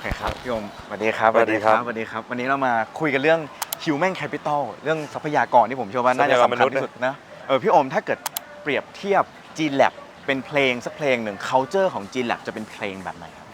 เคครับพี่โอมสวัสดีครับสวัสดีครับ สวัสดีครับ วันนี้เรามาคุยกันเรื่อง human capital เรื่องทรัพยากรที่ผมเชื่อว่าน่าจะทรัพยากรสำคัญมนุษย์ที่สุดนะเออพี่โอมถ้าเกิดเปรียบเทียบ G Lab เป็นเพลงสักเพลงหนึ่ง culture ของ G Lab จะเป็นเพลงแบบไหนครับ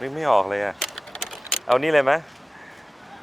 นึกไม่ออกเลยอะเอานี่เลยไหม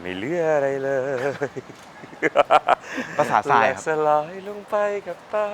ไม่เหลืออะไรเลยภาษาทรายแหลคกรับ สลายลงไปกับตา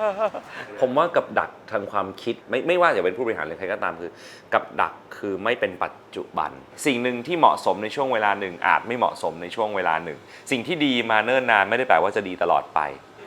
ผมว่ากับดักทางความคิดไม่ไม่ว่าจะเป็นผู้บริหารหรือใครก็ตามคือ กับดักคือไม่เป็นปัจจุบัน สิ่งหนึ่งที่เหมาะสมในช่วงเวลาหนึ่ง อาจไม่เหมาะสมในช่วงเวลาหนึ่ง สิ่งที่ดีมาเนิ่นนานไม่ได้แปลว่าจะดีตลอดไป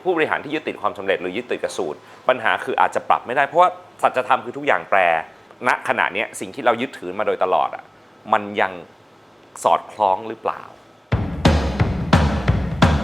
ผู้บริหารที่ยึดติดความสำเร็จหรือยึดติดกับสูตร ปัญหาคืออาจจะปรับไม่ได้เพราะว่าสัจธรรมคือทุกอย่างแปรณขณะเนี้ยสิ่งที่เรายึดถือมาโดยตลอดอะมันยังสอดคล้องหรือเปล่า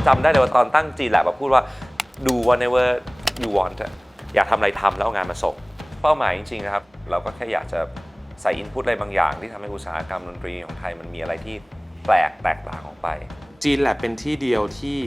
จำได้เลยว่าตอนตั้งจีแลบพูดว่า do whatever you want อยากทำอะไรทำแล้วเอางานมาส่ง เป้าหมายจริงๆนะครับ เราก็แค่อยากจะใส่อินพุตอะไรบางอย่าง ที่ทำให้อุตสาหกรรมดนตรีของไทยมันมีอะไรที่แปลกแตกต่างออกไป จีนแลบเป็นที่เดียวที่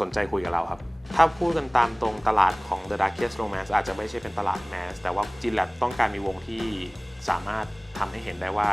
สนใจคุยกับเราครับ ถ้าพูดกันตามตรงตลาดของ The Darkest Romance อาจจะไม่ใช่เป็นตลาดแมส แต่ว่าจีนแลบต้องการมีวงที่สามารถทำให้เห็นได้ว่า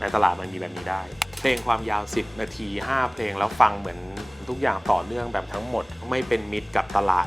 ในตลาดมันมีแบบนี้ได้ ลงความยาว 10 นาที 5 เพลงแล้วฟังเหมือนทุกอย่างต่อเนื่องแบบทั้งหมด ไม่เป็นมิตรกับตลาด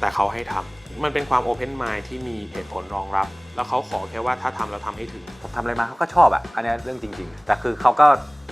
แต่เขาให้ทำมันเป็นความ Open Mind ที่มีเหตุผลรองรับ แล้วเขาขอแค่ว่าถ้าทำแล้วทำให้ถึงผมทำอะไรมาเขาก็ชอบอะอันนี้เรื่องจริง ๆ แต่คือเขาก็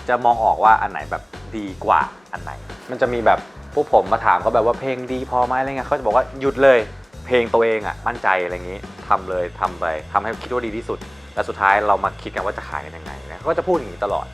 จะมองออกว่าอันไหนแบบดีกว่าอันไหน มันจะมีแบบพวกผมมาถามเขาแบบว่าเพลงดีพอไหมอะไรเงี้ยเขาจะบอกว่าหยุดเลย เพลงตัวเองอะมั่นใจอะไรอย่างงี้ทำเลยทำไปทำให้คิดว่าดีที่สุด แล้วสุดท้ายเรามาคิดกันว่าจะขายกันยังไงนะเขาก็จะพูดอย่างนี้ตลอด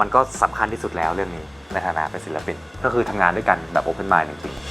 มันก็สำคัญที่สุดแล้วเรื่องนี้ในฐานะเป็นศิลปิน ก็คือทำงานด้วยกันแบบโอเพนไมล์จริงๆ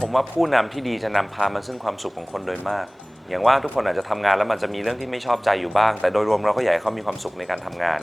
ผมว่าผู้นำที่ดีจะนำพามาซึ่งความสุขของคนโดยมาก อย่างว่าทุกคนอาจจะทำงานแล้วมันจะมีเรื่องที่ไม่ชอบใจอยู่บ้าง แต่โดยรวมเราก็อยากให้เขามีความสุขในการทำงาน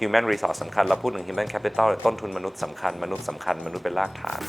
human resource สำคัญ เราพูดถึง human capital ต้นทุนมนุษย์สำคัญ มนุษย์สำคัญ มนุษย์เป็นรากฐาน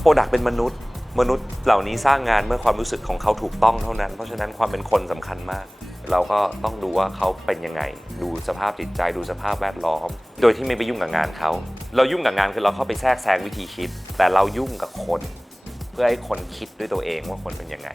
โปรดักเป็นมนุษย์ มนุษย์เหล่านี้สร้างงานเมื่อความรู้สึกของเขาถูกต้องเท่านั้น เพราะฉะนั้นความเป็นคนสำคัญมาก เราก็ต้องดูว่าเขาเป็นยังไง ดูสภาพจิตใจ ดูสภาพแวดล้อม โดยที่ไม่ไปยุ่งกับงานเขา เรายุ่งกับงานคือเราเข้าไปแทรกแซงวิธีคิด แต่เรายุ่งกับคน พื่อให้คนคิดด้วยตัวเองว่าคนเป็นยังไง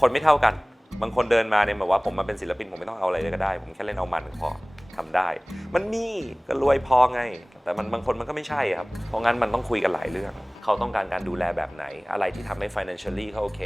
คนไม่เท่ากัน บางคนเดินมาเนี่ยแบบว่าผมมาเป็นศิลปินผมไม่ต้องเอาอะไรเลยก็ได้ ผมแค่เล่นเอามันพอทำได้ มันมีก็รวยพอไง แต่มันบางคนมันก็ไม่ใช่ครับ เพราะงั้นมันต้องคุยกันหลายเรื่อง เขาต้องการการดูแลแบบไหน อะไรที่ทำให้ financially เขาโอเค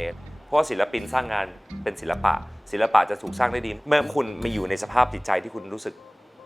เพราะว่าศิลปินสร้างงานเป็นศิลปะ ศิลปะจะถูกสร้างได้ดี เมื่อคุณมาอยู่ในสภาพจิตใจที่คุณรู้สึก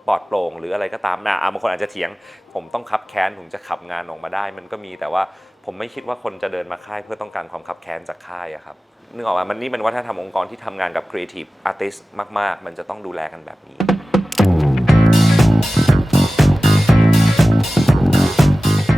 ปลอดโปร่งหรืออะไรก็ตามนะอะบางคนอาจจะเถียง ผมต้องขับแค้นผมจะขับงานออกมาได้ มันก็มีแต่ว่า ผมไม่คิดว่าคนจะเดินมาค่ายเพื่อต้องการความขับแค้นจากค่ายอะครับนึกออกว่ามันนี่เป็นวัฒนธรรมองค์กรที่ทำงานกับ creative artist มาก ๆ มันจะต้องดูแลกันแบบนี้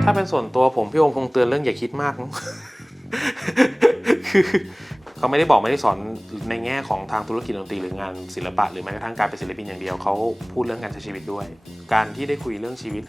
ถ้าเป็นส่วนตัวผมพี่อมคงเตือนเรื่องอย่าคิดมากมั้ง คือเขาไม่ได้บอกไม่ได้สอนในแง่ของทางธุรกิจดนตรีหรืองานศิลปะ หรือแม้กระทั่งการเป็นศิลปินอย่างเดียวเขาพูดเรื่องการใช้ชีวิตด้วย การที่ได้คุยเรื่องชีวิต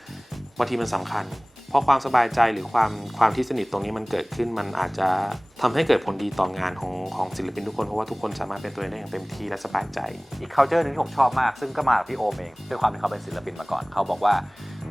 บางทีมันสำคัญ เพราะความสบายใจหรือความความที่สนิทตรงนี้มันเกิดขึ้น มันอาจจะทำให้เกิดผลดีต่องานของของศิลปินทุกคน เพราะว่าทุกคนสามารถเป็นตัวเองได้อย่างเต็มที่และสบายใจ อีก culture หนึงที่ผมชอบมาก ซึ่งก็มาจากพี่โอมเองด้วยความที่เขาเป็นศิลปินมาก่อน เขาบอกว่า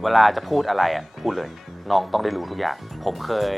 เวลาจะพูดอะไรอะพูดเลยน้องต้องได้รู้ทุกอย่าง ผมเคย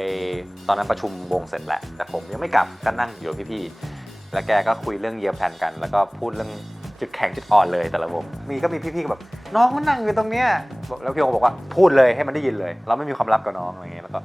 ตอนนั้นประชุมวงเสร็จแหละแต่ผมยังไม่กลับก็นั่งอยู่กับพี่ๆแล้วแกก็คุยเรื่องเยียร์แพลนกัน แล้วก็พูดเรื่องจุดแข็งจุดอ่อนเลยแต่ละวงมีก็มีพี่ๆแบบ น้องมันนั่งอยู่ตรงเนี้ยบอกแล้วพี่โอมก็บอกว่าพูดเลยให้มันได้ยินเลย เราไม่มีความลับกับน้องอะไรเงี้ยแล้วก็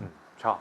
อืมชอบ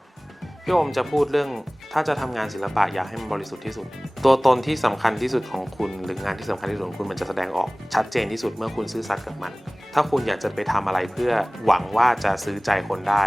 พี่โอมจะพูดเรื่องถ้าจะทำงานศิลปะอยากให้มันบริสุทธิ์ที่สุด ตัวตนที่สำคัญที่สุดของคุณ หรืองานที่สำคัญที่สุดของคุณมันจะแสดงออกชัดเจนที่สุดเมื่อคุณซื่อสัตย์กับมัน ถ้าคุณอยากจะไปทำอะไรเพื่อหวังว่าจะซื้อใจคนได้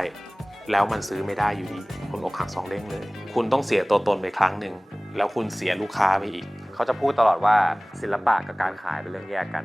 แล้วมันซื้อไม่ได้อยู่ดีคุณอกหักสองเด้งเลย คุณต้องเสียตัวตนไปครั้งหนึ่งแล้วคุณเสียลูกค้าไปอีก เขาจะพูดตลอดว่าศิลปะกับการขายเป็นเรื่องแยกกัน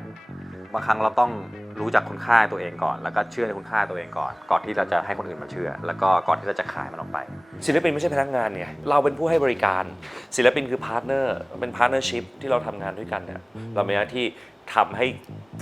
บางครั้งเราต้องรู้จักคุณค่าตัวเองก่อน แล้วก็เชื่อในคุณค่าตัวเองก่อน ก่อนที่เราจะให้คนอื่นมาเชื่อ แล้วก็ก่อนที่เราจะขายมันออกไป ศิลปินไม่ใช่พนักงานเนี่ยเราเป็นผู้ให้บริการ ศิลปินคือพาร์ทเนอร์เป็นพาร์ทเนอร์ชิพที่เราทำงานด้วยกันเนี่ยเรามีหน้าที่ทำให้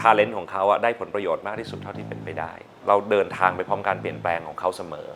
ทาเลนต์ของเขาอะได้ผลประโยชน์มากที่สุดเท่าที่เป็นไปได้ เราเดินทางไปพร้อมการเปลี่ยนแปลงของเขาเสมอ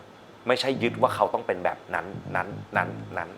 ไม่ใช่ยึดว่าเขาต้องเป็นแบบนั้นนั้นนั้นนั้น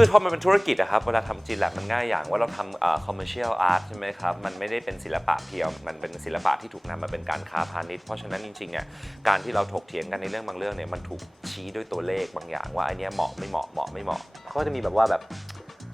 คือพอมันเป็นธุรกิจอะครับ เวลาทำจีนแลบมันง่ายอย่างว่าเราทำเอ่อ commercial art ใช่ไหมครับ มันไม่ได้เป็นศิลปะเพียว มันเป็นศิลปะที่ถูกนำมาเป็นการค้าพาณิชย์ เพราะฉะนั้นจริงๆเนี่ยการที่เราถกเถียงกันในเรื่องบางเรื่องเนี่ยมันถูกชี้ด้วยตัวเลขบางอย่าง ว่าไอันเนี้ยเหมาะไม่เหมาะเหมาะไม่เหมาะเขาก็จะมีแบบว่าแบบ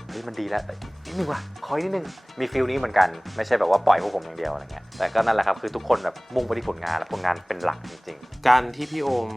เฮ้ยมันดีแล้วเอ้ยนิดนึงว่ะขออีกนิดนึงมีฟิลนี้เหมือนกันไม่ใช่แบบว่าปล่อยพวกผมอย่างเดียวอะไรเงี้ยแต่ก็นั่นแหละครับคือทุกคนแบบมุ่งไปที่ผลงานและผลงานเป็นหลักจริง การที่พี่โอม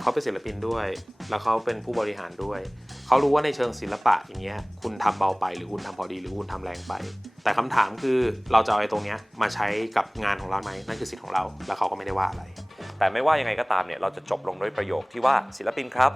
เขาเป็นศิลปินด้วย แล้วเขาเป็นผู้บริหารด้วย เขารู้ว่าในเชิงศิลปะอย่างเงี้ยคุณทำเบาไปหรือคุณทำพอดีหรือคุณทำแรงไป แต่คำถามคือเราจะเอาไอ้ตรงเนี้ยมาใช้กับงานของเราไหมนั่นคือสิทธิ์ของเรา แล้วเขาก็ไม่ได้ว่าอะไร แต่ไม่ว่ายังไงก็ตามเนี่ยเราจะจบลงด้วยประโยคที่ว่าศิลปินครับ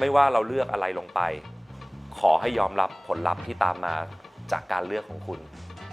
ไม่ว่าเราเลือกอะไรลงไป ขอให้ยอมรับผลลัพธ์ที่ตามมาจากการเลือกของคุณ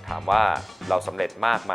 ถามว่าเราสำเร็จมากไหม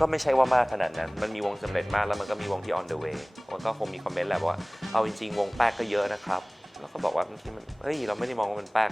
ก็ไม่ใช่ว่ามากขนาดนั้น มันมีวงสำเร็จมากแล้วมันก็มีวงที่ on the way มันก็คงมีคอมเมนต์แหละว่า เอาจริงๆ วงแป๊กก็เยอะนะครับ แล้วก็บอกว่าบางทีมันเฮ้ยเราไม่ได้มองว่ามันแป๊ก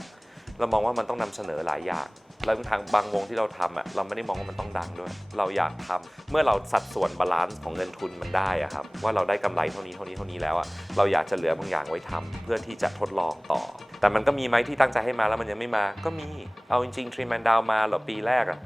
เรามองว่ามันต้องนำเสนอหลายอย่างแล้วทางบางวงที่เราทำอะเราไม่ได้มองว่ามันต้องดังด้วย เราอยากทำเมื่อเราสัดส่วนบาลานซ์ของเงินทุนมันได้อะครับว่าเราได้กำไรเท่านี้เท่านี้เท่านี้แล้วอะเราอยากจะเหลือบางอย่างไว้ทำเพื่อที่จะทดลองต่อ แต่มันก็มีไหมที่ตั้งใจให้มาแล้วมันยังไม่มาก็มีเอาจริงๆทรีแมนดาวมาเหรอปีแรกอะ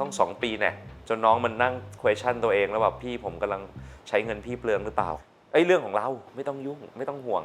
ต้อง 2 ปีแน่จนน้องมันนั่ง question ตัวเองแล้วแบบพี่ผมกำลังใช้เงินพี่เปลืองหรือเปล่าไอ้เรื่องของเราไม่ต้องยุ่งไม่ต้องห่วง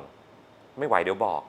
ไม่ไหวเดี๋ยวบอก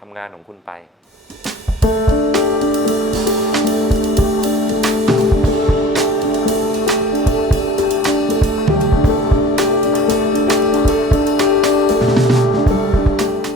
ทำงานของคุณไป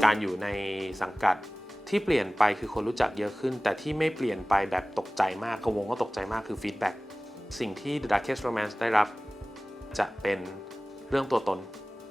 การอยู่ในสังกัดที่เปลี่ยนไปคือคนรู้จักเยอะขึ้น แต่ที่ไม่เปลี่ยนไปแบบตกใจมากกวงก็ตกใจมากคือฟีดแบ็กสิ่งที่ The Darkest Romance ได้รับจะเป็นเรื่องตัวตน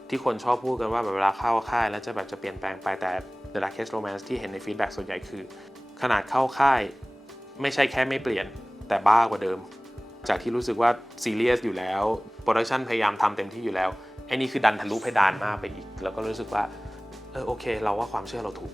ที่คนชอบพูดกันว่าแบบเวลาเข้าค่าย แล้วจะแบบจะเปลี่ยนแปลงไปแต่ The Darkest Romance ที่เห็นในฟีดแบ็กส่วนใหญ่คือ ขนาดเข้าค่าย ไม่ใช่แค่ไม่เปลี่ยนแต่บ้ากว่าเดิม จากที่รู้สึกว่าซีเรียสอยู่แล้วโปรดักชันพยายามทำเต็มที่อยู่แล้วไอ้นี่คือดันทะลุเพดานมากไปอีก แล้วก็รู้สึกว่าเออโอเค เราว่าความเชื่อเราถูก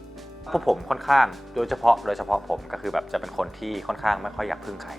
พวกผมค่อนข้างโดยเฉพาะโดยเฉพาะผมก็คือแบบจะเป็นคนที่ค่อนข้างไม่ค่อยอยากพึ่งใคร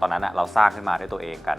ตอนนั้นอะเราสร้างขึ้นมาด้วยตัวเองกัน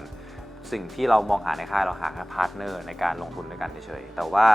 สิ่งที่เรามองหาในค่ายเราหาแค่พาร์ทเนอร์ในการลงทุนด้วยกันเฉยๆแต่ว่า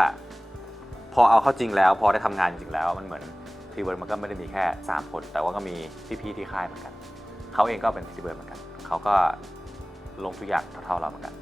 พอเอาเข้าจริงแล้ว พอได้ทำงานจริงแล้วมันเหมือนทีเวิร์ดมันก็ไม่ได้มีแค่ 3 คน แต่ว่าก็มีพี่ๆที่ค่ายเหมือนกันเขาเองก็เป็นทีเวิร์ดเหมือนกันเขาก็ลงทุกอย่างเท่าๆเราเหมือนกัน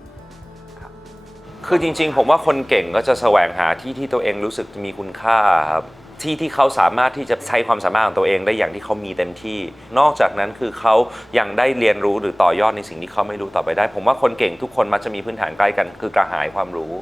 คือจริงๆ ผมว่าคนเก่งก็จะแสวงหาที่ที่ตัวเองรู้สึกมีคุณค่าครับ ที่ที่เขาสามารถที่จะใช้ความสามารถของตัวเองได้อย่างที่เขามีเต็มที่ นอกจากนั้นคือเขายังได้เรียนรู้หรือต่อยอดในสิ่งที่เขาไม่รู้ต่อไปได้ ผมว่าคนเก่งทุกคนมักจะมีพื้นฐานใกล้กัน คือกระหายความรู้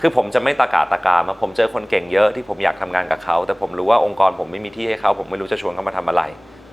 คือผมจะไม่ตะกาตะกามาผมเจอคนเก่งเยอะที่ผมอยากทำงานกับเขา แต่ผมรู้ว่าองค์กรผมไม่มีที่ให้เขาผมไม่รู้จะชวนเขามาทำอะไร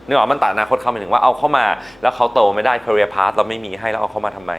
นึกออกมันตัดอนาคตเขาหมายถึงว่าเอาเข้ามา แล้วเขาโตไม่ได้ career path เราไม่มีให้แล้วเอาเขามาทำไม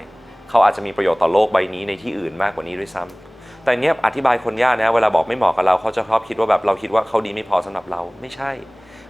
เขาอาจจะมีประโยชน์ต่อโลกใบนี้ในที่อื่นมากกว่านี้ด้วยซ้ำ แต่เนี้ยอธิบายคนยากนะเวลาบอกไม่เหมาะกับเราเขาจะชอบคิดว่าแบบเราคิดว่าเขาดีไม่พอสำหรับเรา ไม่ใช่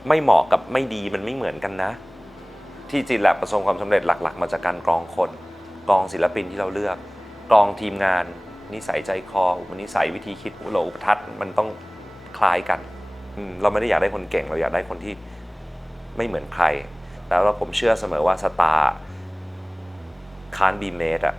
ไม่เหมาะกับไม่ดีมันไม่เหมือนกันนะ ที่จีนแลบประสบความสำเร็จหลัก ๆ มาจากการกรองคนกรองศิลปินที่เราเลือกกรองทีมงาน นิสัยใจคออุปนิสัยวิธีคิดอุโลอุปทัศน์มันต้องคล้ายกันเราไม่ได้อยากได้คนเก่งเราอยากได้คนที่ไม่เหมือนใคร แล้วผมเชื่อเสมอว่าสตาร์ can't be made อะ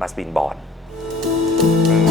must be born อื ม